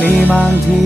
มีบางที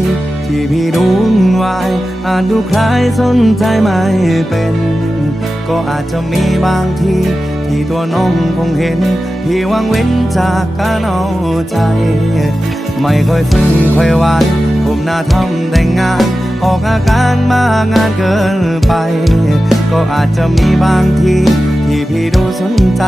ที่พี่ดูนวายอาจดูคล้ายสนใจไม่เป็น ก็อาจจะมีบางที ที่ตัวน้องคงเห็น พี่วางเว้นจากการเอาใจ ไม่ค่อยซึ้งค่อยวานผมหน้าทำแต่งงาน ออกอาการมางานเกินไป ก็อาจจะมีบางที ที่พี่ดูสนใจ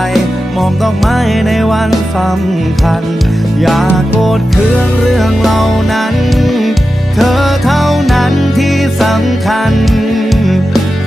มองดอกไม้ในวันสำคัญ อย่าโกรธเคืองเรื่องเหล่านั้น เธอเท่านั้นที่สำคัญ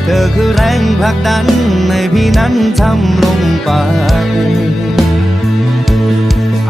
เธอคือแรงผลักดันในพี่นั้นทำลงไป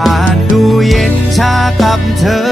อาจดูเย็นชากับเธอ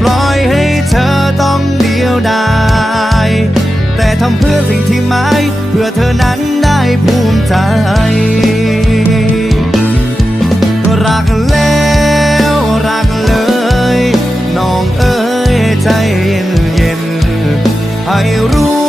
ปล่อยให้เธอต้องเดียวดาย แต่ทำเพื่อสิ่งที่หมายเพื่อเธอนั้น ใจ รักแล้วรักเลย น้องเอ้ยใจเย็นเย็นๆให้รู้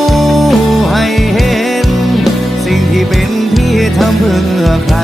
ให้เห็น สิ่งที่เป็นพี่ทำเพื่อใคร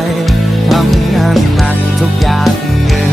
ทำงานหนักทุกอย่างเงอ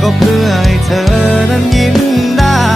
ก็เพื่อให้เธอนั้นยิ้มได้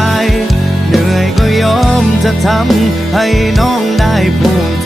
เหนื่อยก็ยอมจะทำให้น้องได้ภูมิ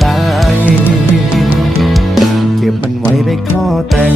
ใจเก็บมันไว้ข้อแต่ง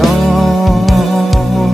น้อง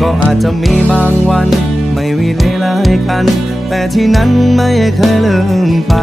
ก็อาจจะมีบางวัน ไม่วิเลไลกัน แต่ที่นั้นไม่เคยลืมไป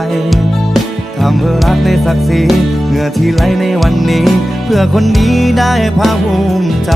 ทำเพื่อรักในศักดิ์ศรีเหงื่อที่ไหลในวันนี้ เพื่อคนนี้ได้ภาคภูมิใจ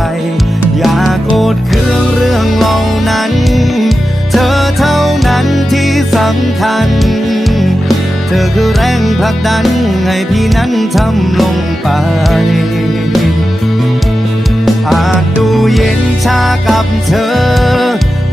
อย่าโกรธเคืองเรื่องเหล่านั้น เธอเท่านั้นที่สำคัญ เธอคือแรงผลักดัน ให้พี่นั้นทำลงไป อาจดูเย็นชากับเธอ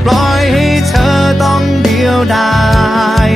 ปล่อยให้เธอต้องเดียวดาย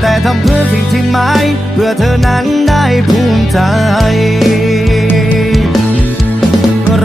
แต่ทำเพื่อสิ่งที่หมายเพื่อเธอนั้นได้ภูมิใจ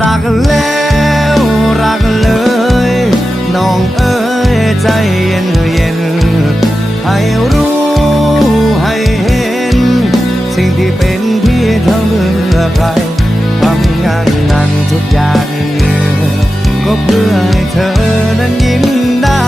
รักแล้ว พื่อให้เธอนั้นยิ้มได้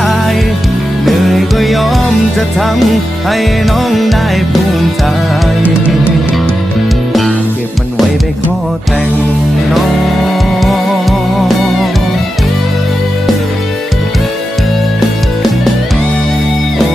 เหนื่อยก็ยอมจะทำให้น้องได้ภูมิใจเก็บมันไว้ในข้อแต่งน้องโอ้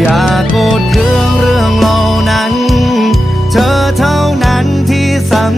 อย่าโกรธเคืองเรื่อ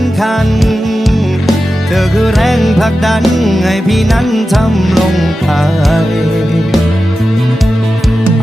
ำคัญ เธอคือแรงผลักดันให้พี่นั้นทำลงไป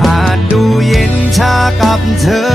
อาจดูเย็นชากับเธอ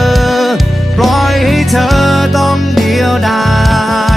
ปล่อยให้เธอต้องเดียวดา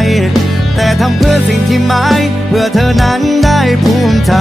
ยแต่ทำเพื่อสิ่งที่หมายเพื่อเธอนั้นได้ภูมิใจ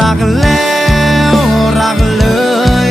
รักแล้วรักเลย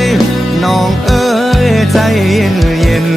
น้องเอ้ยใจเย็นเย็น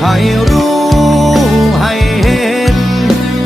ให้รู้ให้เห็น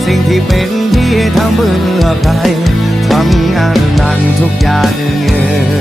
สิ่งที่เป็นที่ทำเพื่อใครทำงานหนักทุกอย่างเงอ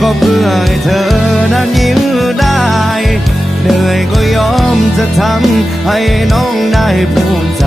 ก็เพื่อให้เธอนั้นยิ้มได้เหนื่อยก็ยอมจะทำให้น้องได้ภูมิใจ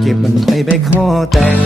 เก็บมันไปไปข้อแต่ง